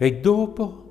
E dopo?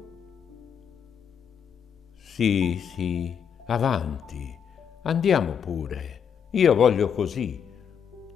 Sì, sì, avanti, andiamo pure. Io voglio così.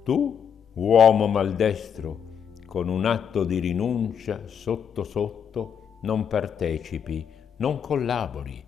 Tu, uomo maldestro, con un atto di rinuncia sotto sotto, non partecipi, non collabori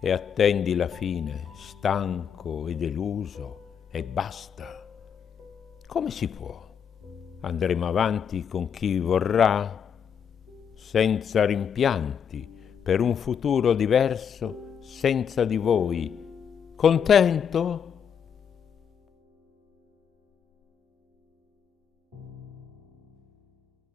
e attendi la fine, stanco e deluso, e basta. Come si può? Andremo avanti con chi vorrà, senza rimpianti, per un futuro diverso, senza di voi. Contento?